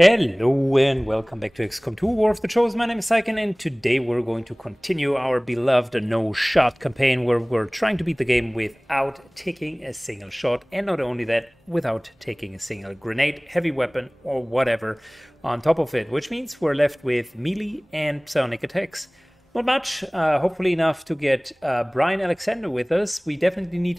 Hello and welcome back to XCOM 2 War of the Chosen. My name is Syken and today we're going to continue our beloved no-shot campaign where we're trying to beat the game without taking a single shot and not only that, without taking a single grenade, heavy weapon or whatever on top of it, which means we're left with melee and psionic attacks. Not much, uh, hopefully enough to get uh, Brian Alexander with us. We definitely need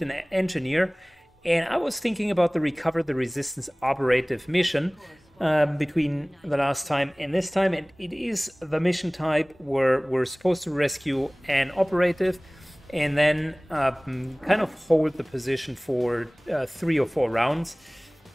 an engineer and I was thinking about the Recover the Resistance operative mission um, between the last time and this time, and it is the mission type where we're supposed to rescue an operative and then um, kind of hold the position for uh, three or four rounds.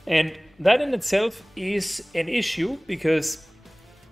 And that in itself is an issue because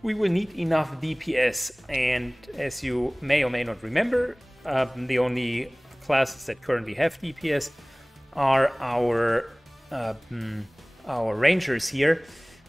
we will need enough DPS. And as you may or may not remember, um, the only classes that currently have DPS are our um, our rangers here.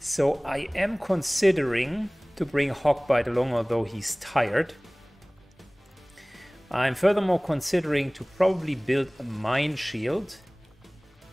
So I am considering to bring Hawkbite along, although he's tired. I'm furthermore considering to probably build a mind shield.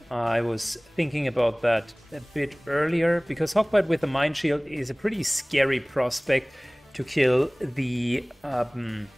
I was thinking about that a bit earlier, because Hawkbite with a mind shield is a pretty scary prospect to kill the um,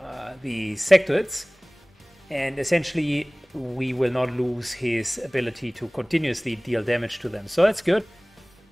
uh, the sectoids. And essentially, we will not lose his ability to continuously deal damage to them. So that's good.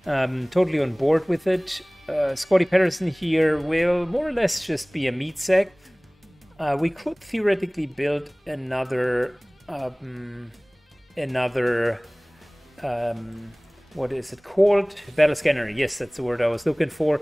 Um, totally on board with it. Uh, Scotty Patterson here will more or less just be a meat sack. Uh, we could theoretically build another, um, another, um, what is it called? Battle scanner. Yes, that's the word I was looking for.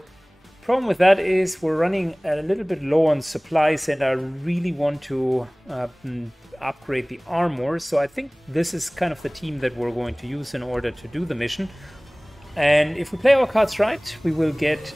Problem with that is we're running a little bit low on supplies, and I really want to uh, upgrade the armor. So I think this is kind of the team that we're going to use in order to do the mission. And if we play our cards right, we will get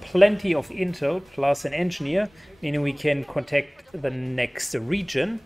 plenty of intel plus an engineer, meaning we can contact the next region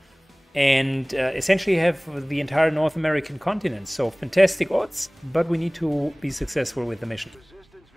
and uh, essentially have the entire North American continent. So fantastic odds, but we need to be successful with the mission.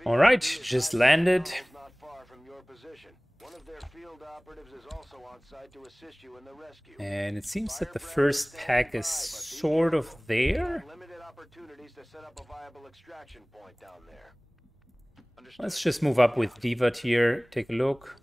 All right, just landed. And it seems that the first pack is sort of there opportunities to set up a viable extraction point down there. Understood. Let's just move up with Divat here. Take a look.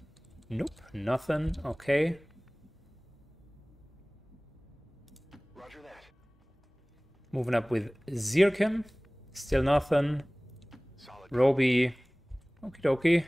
Nope, nothing. Okay. Roger that. Moving up with Zirkim. Still nothing. Solid. Roby. Okie dokie.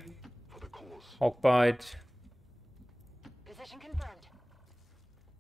Hawkbite.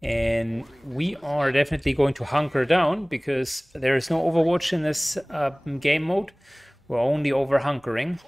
And we are definitely going to hunker down because there is no Overwatch in this uh, game mode. We're only over hunkering.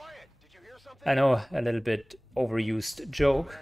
I know a little bit overused joke.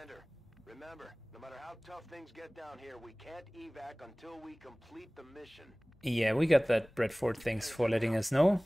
Remember, no matter how tough things get down here, we can't evac until we complete the mission. Yeah, we got that, Bradford. Thanks for letting us know.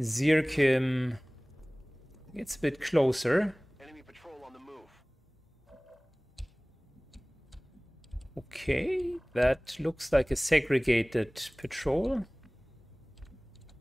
Zirkim gets a bit closer. Okay, that looks like a segregated patrol.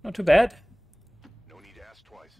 Not too bad. No need to ask twice.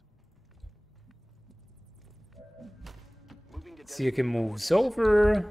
Zirke moves over.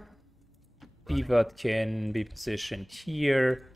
Bivat can be positioned here.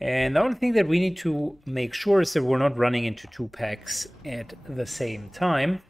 And the only thing that we need to make sure is that we're not running into two packs at the same time.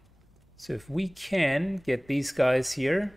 So if we can get these guys here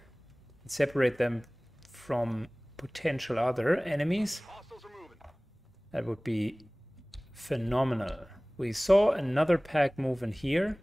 and separate them from potential other enemies, that would be phenomenal. We saw another pack moving here.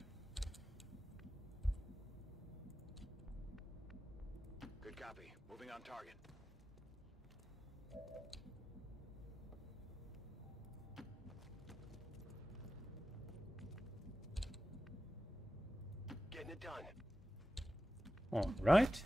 All right.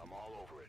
I'm all over it.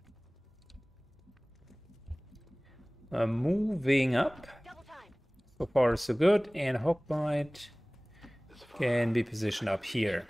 Uh, moving up. So far, so good. And Hawkbite can be positioned up here.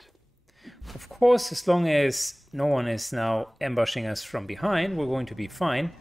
Of course, as long as no one is now ambushing us from behind, we're going to be fine.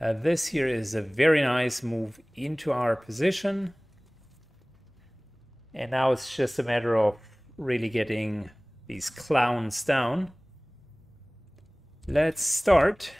Uh, this here is a very nice move into our position. And now it's just a matter of really getting these clowns down. Let's start.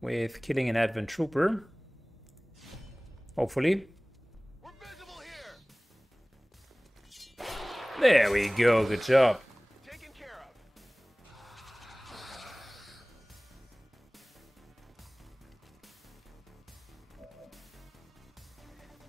with killing an Advent Trooper. Hopefully. There we go, good job.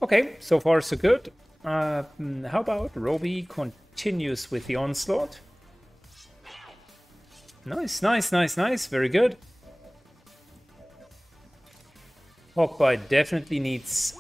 Okay, so far so good. Uh, how about Roby continues with the onslaught? Nice, nice, nice, nice. Very good. Hawkbite definitely needs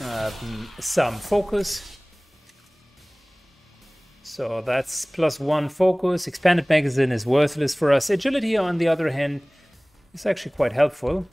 um, some focus. So that's plus one focus. Expanded magazine is worthless for us. Agility, on the other hand, is actually quite helpful.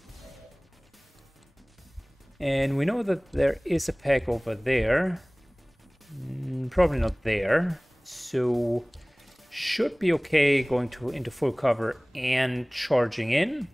And we know that there is a pack over there. Mm, probably not there. So should be okay going to into full cover and charging in.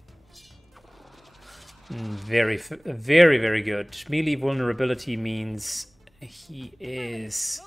Mm, very, very, very good. Melee vulnerability means he is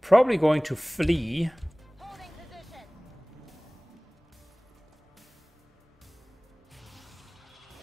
probably going to flee.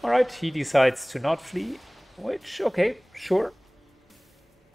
Alright, he decides to not flee, which, okay, sure.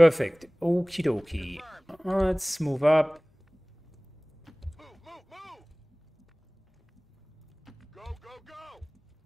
Perfect. Okie dokie. Let's move up.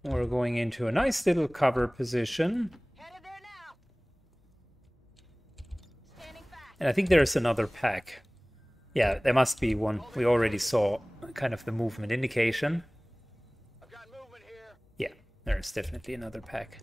We're going into a nice little cover position. And I think there's another pack. Yeah, there must be one. We already saw kind of the movement indication. Movement yeah, there's definitely another pack.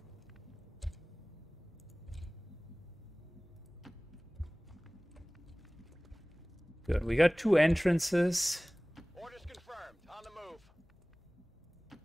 Good, we got two entrances. Orders confirmed. On the move.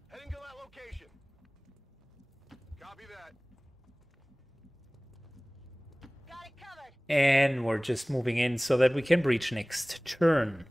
Heading to that location. Copy that. Got it covered. And we're just moving in so that we can breach next turn.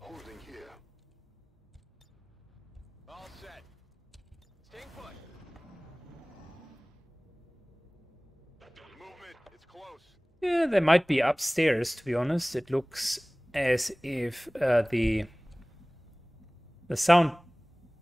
Holding here. All set. Staying put. Movement. It's close. Yeah, they might be upstairs, to be honest. It looks as if uh, the the sound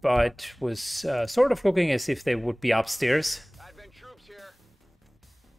bite was uh, sort of looking as if they would be upstairs.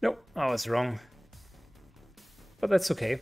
No, I was wrong. But that's okay.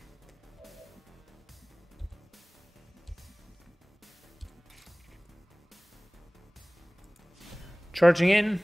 Charging in.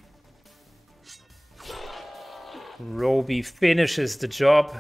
Roby finishes the job.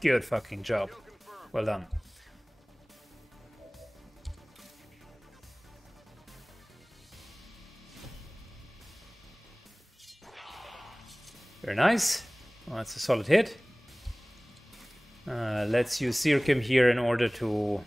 Good fucking job. Well done. Very nice. Well, that's a solid hit. Uh, let's use Zircom here in order to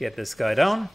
get this guy down.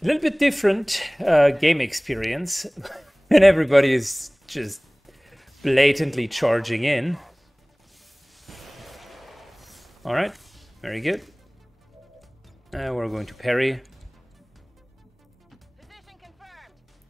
A little bit different uh, game experience and everybody is just blatantly charging in. All right, very good. Uh, we're going to parry.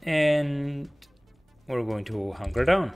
And we're going to hunker down.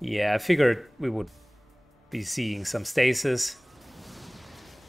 Yeah, I figured we would be seeing some stasis.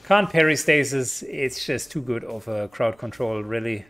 Can't parry stasis, it's just too good of a crowd control, really.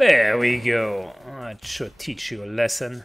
There we go. That should teach you a lesson.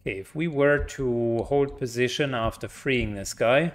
Okay, if we were to hold position after freeing this guy,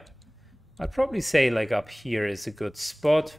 I'd probably say like up here is a good spot.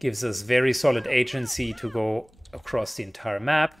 Gives us very solid agency to go across the entire map.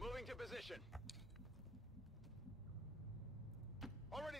Moving to position. Already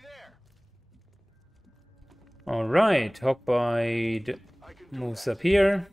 there. All right, Hawkbite I can do moves up here.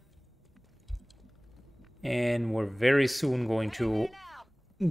And we're very soon going to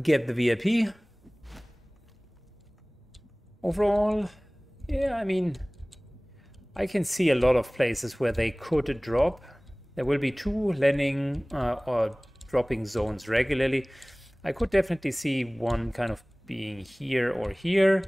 get the VIP. Overall, yeah, I mean, I can see a lot of places where they could drop. There will be two landing uh, or dropping zones regularly. I could definitely see one kind of being here or here,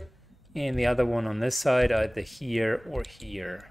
and the other one on this side either here or here.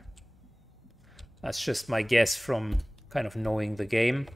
That's just my guess from kind of knowing the game.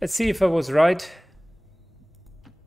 Let's see if I was right.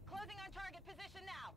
Closing on target position now.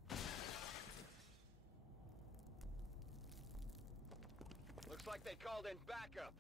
Looks like they called in backup.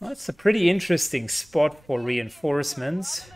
That's a pretty interesting spot for reinforcements.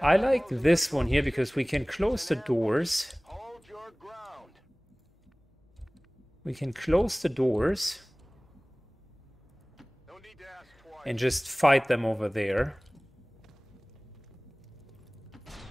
I like this one here because we can close the doors. Hold your ground. We can close the doors No need to ask twice. and just fight them over there.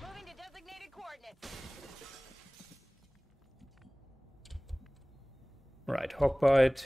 Moving to designated coordinates. Right, Hawkbite.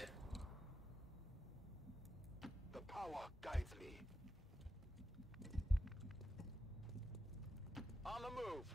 The power guides me. On the move.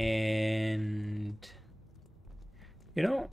And you know,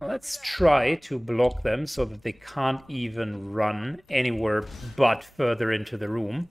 let's try to block them so that they can't even run anywhere but further into the room.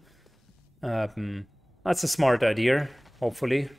Um, that's a smart idea, hopefully.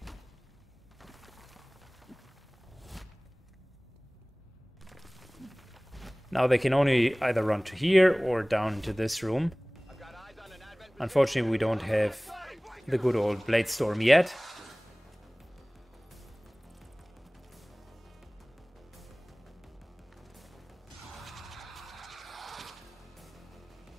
Now they can only either run to here or down into this room. Unfortunately, we don't have the good old Blade Storm yet.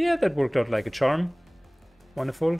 Yeah, that worked out like a charm. Wonderful. More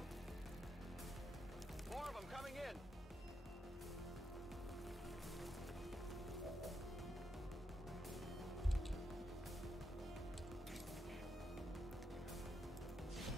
of them coming in.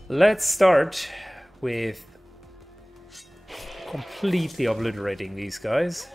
Let's start with completely obliterating these guys.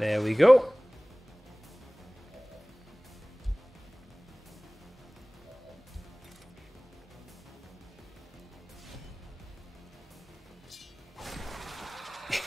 There we go.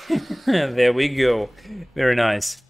there we go. Very nice.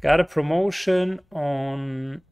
Got a promotion on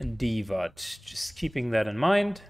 Divat. Just keeping that in mind.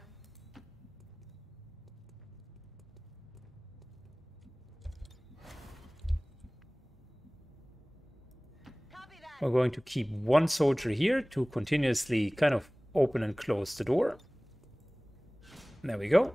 We're going to keep one soldier here to continuously kind of open and close the door. There we go.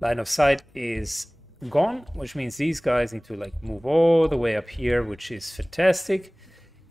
Line of sight is gone, which means these guys need to like move all the way up here, which is fantastic.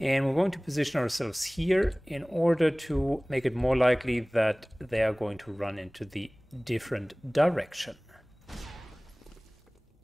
And we're going to position ourselves here in order to make it more likely that they are going to run into the different direction.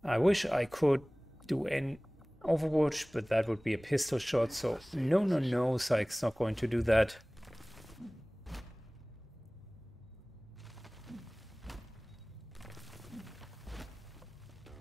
I wish I could do an Overwatch, but that would be a pistol shot, so no, no, no, Sykes not going to do that.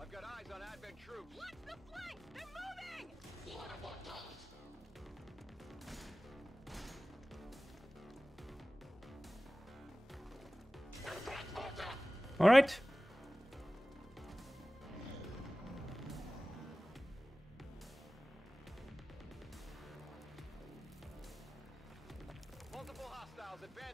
I've got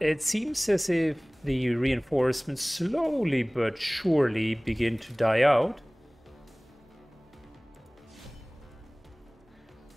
it seems as if the reinforcements slowly but surely begin to die out.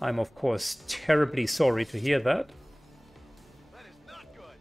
I'm, of course, terribly sorry to hear that. That is not good.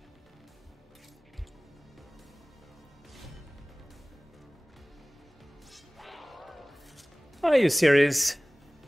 Are you serious?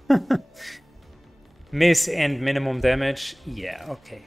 Miss and minimum damage. Yeah, okay.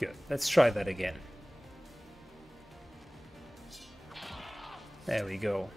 Good. Let's try that again. There we go.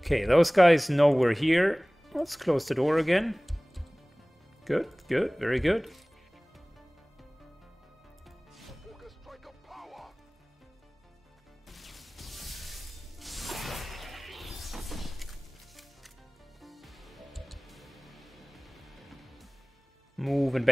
Okay, those guys know we're here. Let's close the door again. Good, good, very good.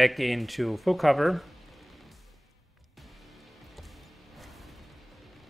Back into full cover.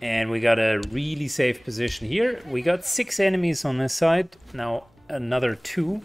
And we got a really safe position here. We got six enemies on this side. Now another two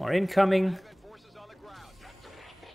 are incoming.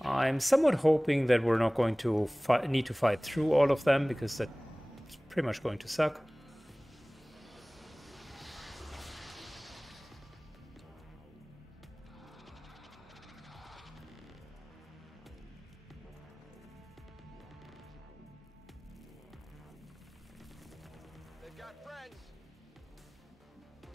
I'm somewhat hoping that we're not going to need to fight through all of them because that's pretty much going to suck.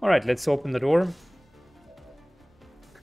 Alright, let's open the door.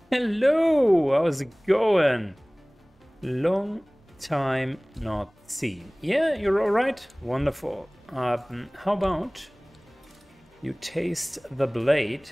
Hello! How's it going? Long time not seen. Yeah, you're alright? Wonderful. Um, how about you taste the blade?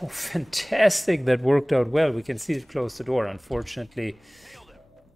Oh, fantastic! That worked out well. We can see it close the door. Unfortunately,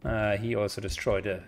uh, he also destroyed a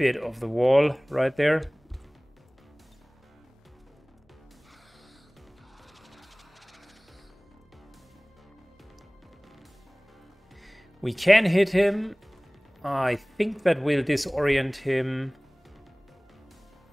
bit of the wall right there. We can hit him. I think that will disorient him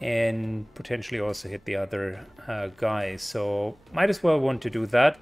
and potentially also hit the other uh, guy. So might as well want to do that.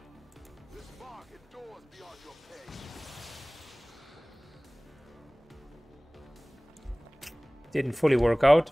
Didn't fully work out.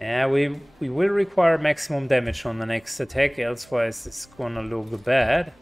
Yeah, we, we will require maximum damage on the next attack, elsewise it's gonna look bad.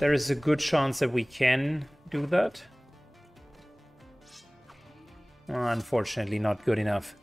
There is a good chance that we can do that. Unfortunately, not good enough.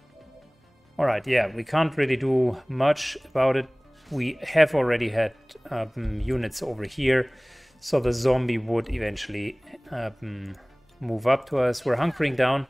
Alright, yeah, we can't really do much about it. We have already had um, units over here, so the zombie would eventually um, move up to us. We're hunkering down.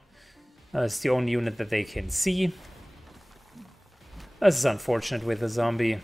Uh, it's the only unit that they can see. This is unfortunate with the zombie.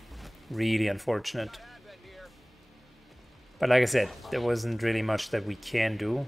Really unfortunate. But like I said, there wasn't really much that we can do.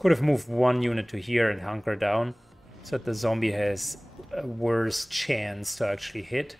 Could have moved one unit to here and hunker down, so that the zombie has a worse chance to actually hit.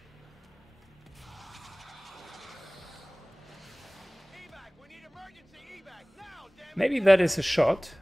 Maybe that is a shot.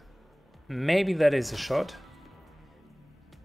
Maybe that is a shot.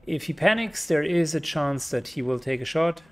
If he panics, there is a chance that he will take a shot.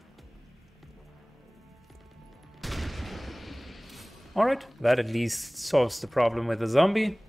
Alright, that at least solves the problem with the zombie.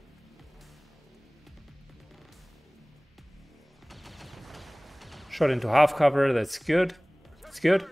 Shot into half cover, that's good. That's good.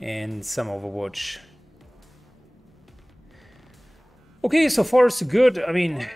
And some Overwatch. Okay, so far so good. I mean,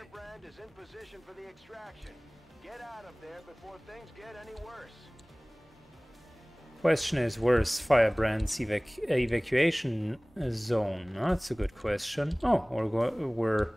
Question is, where's Firebrand's evac evacuation zone? Oh, that's a good question. Oh, we're, we're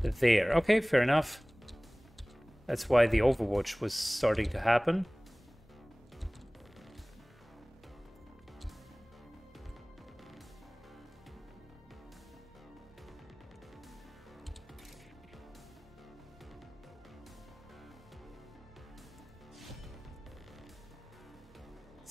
there. Okay, fair enough. That's why the Overwatch was starting to happen.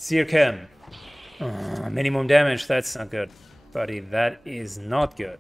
Zircam. Uh, minimum damage, that's not good. Buddy, that is not good.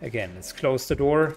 Again, let's close the door.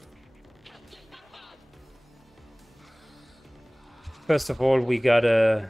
First of all, we gotta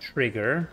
trigger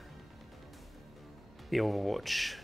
the Overwatch.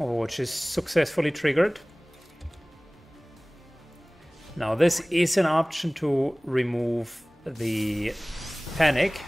Overwatch is successfully triggered. Now this is an option to remove the panic.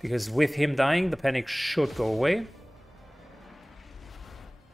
Because with him dying, the panic should go away.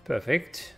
Perfect.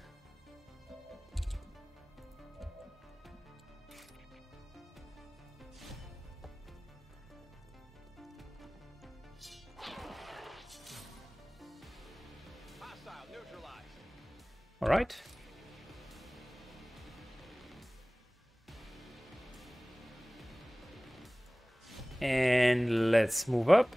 And let's move up.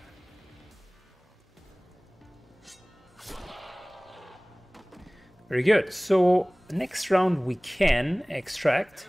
Very good. So next round we can extract.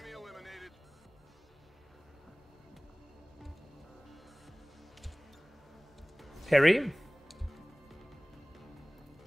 Parry.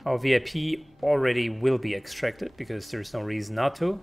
Our VIP already will be extracted because there's no reason not to.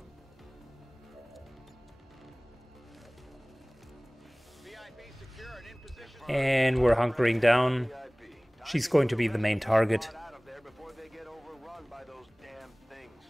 And we're hunkering down. She's going to be the main target. Get out of there before they get overrun by those damn things.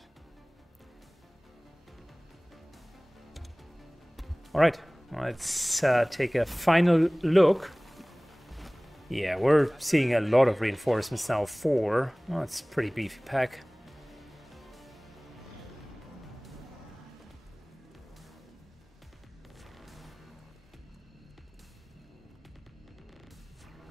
All right, let's uh, take a final look. Yeah, we're seeing a lot of reinforcements now. Four. Well, that's pretty beefy pack.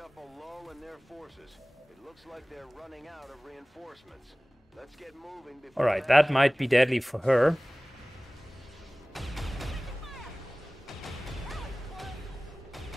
Up a lull in their forces. It looks like they're running out of reinforcements. Let's get moving All right, that might be deadly for her.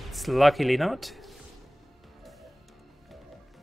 It's luckily not.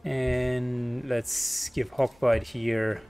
And let's give Hawkbite here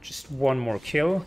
just one more kill.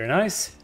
Very nice.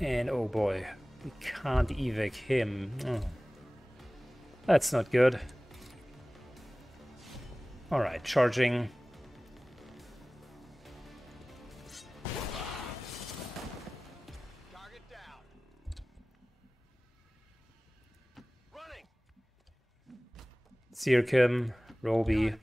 And oh boy, we can't evac him. Oh. That's not good. Alright, charging. Target down. Running. Zirkim, Roby.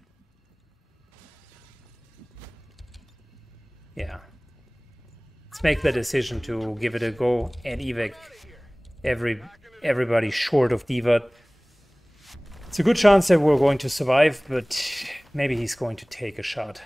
Yeah. Let's make the decision to give it a go and evac every everybody short of Diva. It's a good chance that we're going to survive, but maybe he's going to take a shot.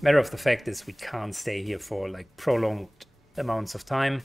Matter of the fact is we can't stay here for like prolonged amounts of time.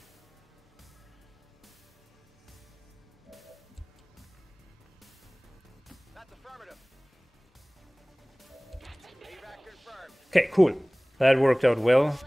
Okay, cool. That worked out well.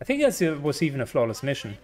I think that was even a flawless mission.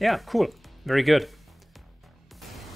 Yeah, cool. Very good.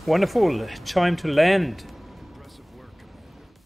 Wonderful. Time to land.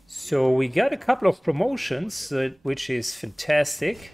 So we got a couple of promotions, uh, which is fantastic.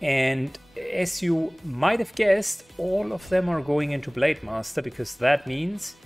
And as you might have guessed, all of them are going into Blade Master because that means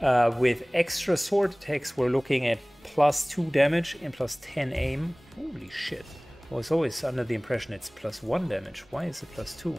uh, with extra sword attacks, we're looking at plus 2 damage and plus 10 aim. Holy shit. I was always under the impression it's plus 1 damage. Why is it plus 2?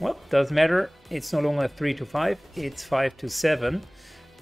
Well, doesn't matter. It's no longer 3 to 5, it's 5 to 7.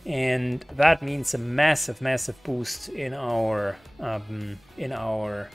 And that means a massive, massive boost in our um, in our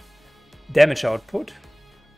damage output.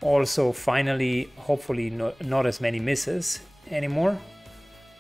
Also, finally, hopefully, no, not as many misses anymore.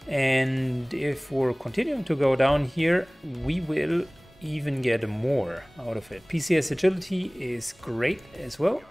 And if we're continuing to go down here, we will even get more out of it. PCS agility is great as well.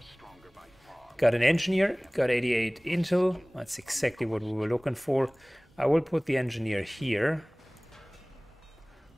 Got an engineer, got 88 intel. That's exactly what we were looking for. I will put the engineer here.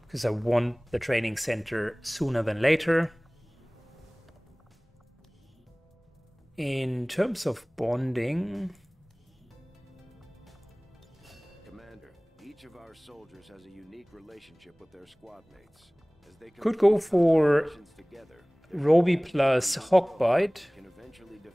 because I want the training center sooner than later. In terms of bonding, relationship with their squad mates. As they could go for Roby plus Hawkbite.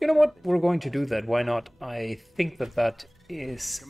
You know what? We're going to do that. Why not? I think that that is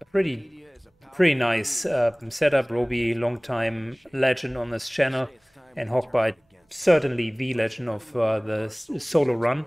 a pretty media is a powerful pretty nice uh, setup. Roby, long time legend on this channel, and Hawkbite, certainly the legend of uh, the solo run.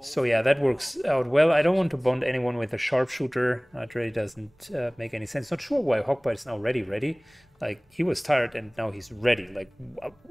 So yeah, that works out well. I don't want to bond anyone with a sharpshooter. That really doesn't uh, make any sense. Not sure why Hawkbite is now ready. Ready? Like he was tired and now he's ready. Like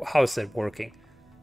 how's that working?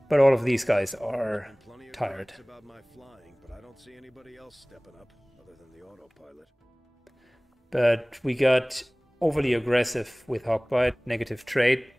But all of these guys are tired. about my flying, but I don't see anybody else stepping up other than the autopilot. But we got overly aggressive with Hawkbite, negative trade.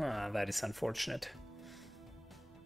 Ah, that is unfortunate.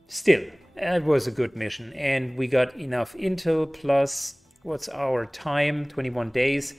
Still, it was a good mission, and we got enough intel plus what's our time 21 days.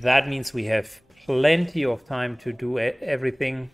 That means we have plenty of time to do everything.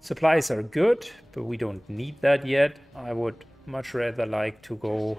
Supplies are good, but we don't need that yet. I would much rather like to go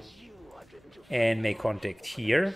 and make contact here.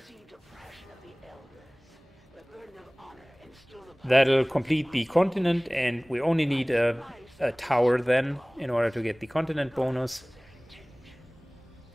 That'll complete the continent, and we only need a, a tower then in order to get the continent bonus.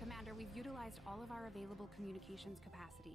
Commander, we've utilized all of our available communications capacity.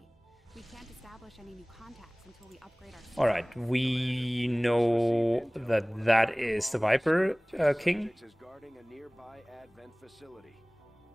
We can't establish any new contacts until we upgrade our All right, we know that that is the Viper uh, King. Is guarding a nearby advent facility.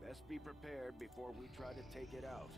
Best be prepared before we try to take it out.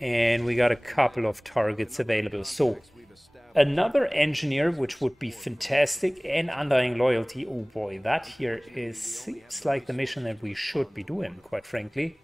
and we got a couple of targets available. So We've established another engineer, which would be fantastic, and undying loyalty. Oh boy, that here is seems like the mission that we should be doing, quite frankly.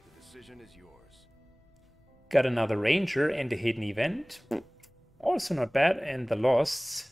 Got another ranger and a hidden event. Also not bad, and the losts.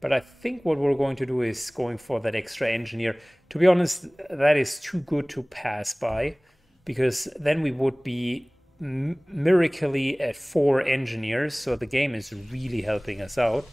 But I think what we're going to do is going for that extra engineer. To be honest, that is too good to pass by, because then we would be miraculously at four engineers. So the game is really helping us out.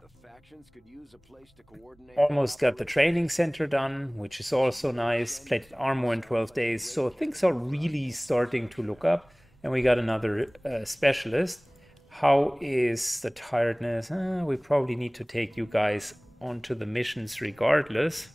The factions could use a place to coordinate. Almost got the training center done, which is also nice. Plated armor in 12 days. So things are really starting to look up. And we got another uh, specialist. How is the tiredness? Uh, we probably need to take you guys onto the missions regardless.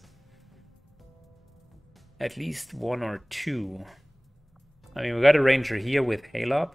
At least one or two. I mean, we got a ranger here with Halop.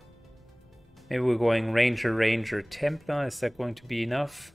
Maybe we're going ranger, ranger, Templar. Is that going to be enough?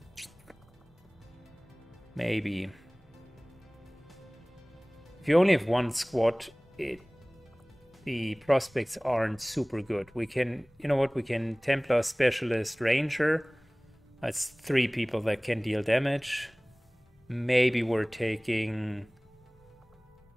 Maybe. If you only have one squad, it the prospects aren't super good. We can, you know what, we can Templar Specialist Ranger. That's three people that can deal damage. Maybe we're taking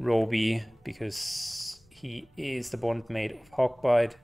Roby because he is the bond mate of Hawkbite.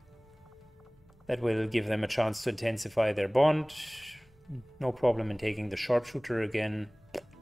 That will give them a chance to intensify their bond. No problem in taking the sharpshooter again.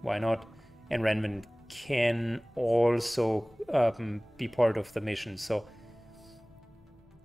Why not? And Renman can also um, be part of the mission. So,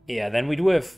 yeah, then we do have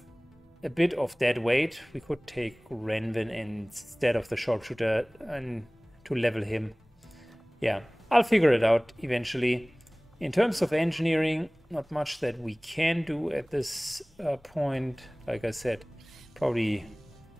a bit of dead weight. We could take Renvin instead of the sharpshooter and to level him. Yeah, I'll figure it out eventually. In terms of engineering, not much that we can do at this uh, point. Like I said, probably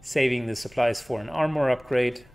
saving the supplies for an armor upgrade.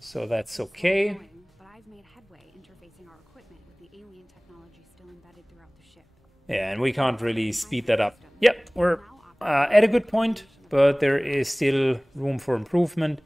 So that's okay. Going, but I've made headway interfacing our equipment with the alien technology still embedded throughout the ship. Yeah, and we can't really speed that up. Yep, we're uh, at a good point, but there is still room for improvement.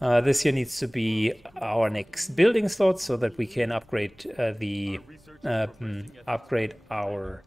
Uh, this here needs to be our next building slot so that we can upgrade uh, the uh, mm, upgrade our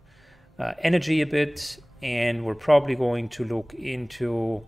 uh, energy a bit, and we're probably going to look into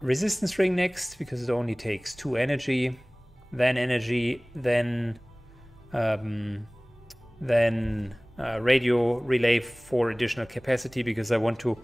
resistance ring next because it only takes two energy, then energy, then um, then uh, radio relay for additional capacity because I want to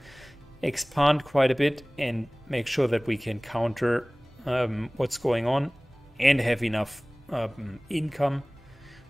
expand quite a bit and make sure that we can counter um, what's going on and have enough um, income.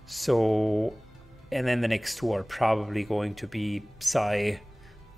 So and then the next two are probably going to be psi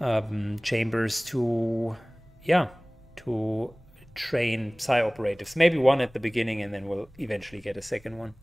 um, chambers to, yeah, to train psi operatives. Maybe one at the beginning, and then we'll eventually get a second one.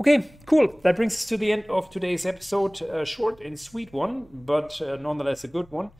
Okay, cool. That brings us to the end of today's episode. A short and sweet one, but uh, nonetheless a good one.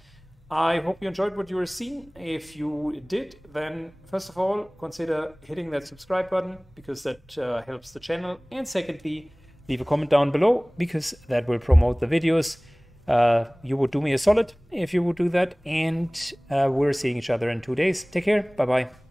I hope you enjoyed what you were seeing. If you did, then first of all, consider hitting that subscribe button because that uh, helps the channel. And secondly, leave a comment down below because that will promote the videos. Uh, you would do me a solid if you would do that. And uh, we're seeing each other in two days. Take care. Bye bye.